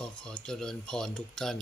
ก็ขอเจริญพรทุกท่าน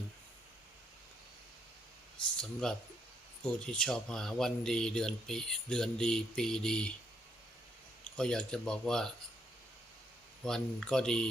สำหรับผู้ที่ชอบหาวันดีเดือนปีเดือนดีปีดี ก็อยากจะบอกว่า วันก็ดี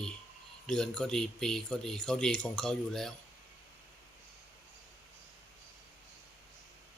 เดือนก็ดีปีก็ดีเขาดีของเขาอยู่แล้ว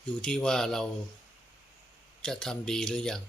อยู่ที่ว่าเราจะทำดีหรืออยัง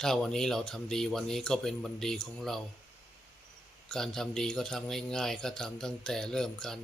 ถ้าวันนี้เราทำดีวันนี้ก็เป็นวันดีของเรา การทำดีก็ทำง่าย ๆ ก็ทำตั้งแต่เริ่มการ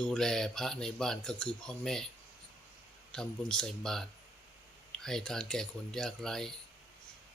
ดูแลพระในบ้านก็คือพ่อแม่ทำบุญใส่บาตรให้ทานแก่คนยากไร้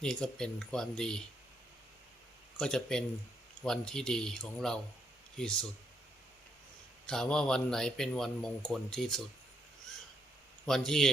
นี่ก็เป็นความดี ก็จะเป็นวันที่ดีของเราที่สุด ถามว่าวันไหนเป็นวันมงคลที่สุด วันที่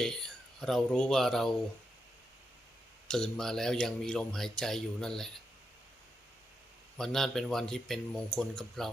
เรารู้ว่าเราตื่นมาแล้วยังมีลมหายใจอยู่นั่นแหละ วันนั้นเป็นวันที่เป็นมงคลกับเรา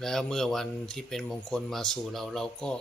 แล้วเมื่อวันที่เป็นมงคลมาสู่เราเราก็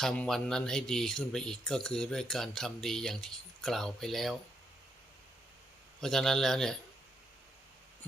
ทำวันนั้นให้ดีขึ้นไปอีกก็คือด้วยการทำดีอย่างที่กล่าวไปแล้ว เพราะฉะนั้นแล้วเนี่ย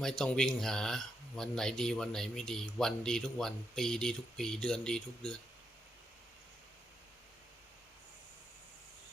ไม่ต้องวิ่งหาวันไหนดีวันไหนไม่ดี วันดีทุกวันปีดีทุกปีเดือนดีทุกเดือน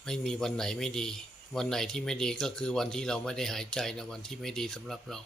ไม่มีวันไหนไม่ดี วันไหนที่ไม่ดีก็คือวันที่เราไม่ได้หายใจนะวันที่ไม่ดีสำหรับเรา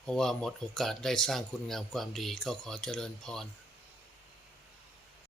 เพราะว่าหมดโอกาสได้สร้างคุณงามความดีก็ขอเจริญพร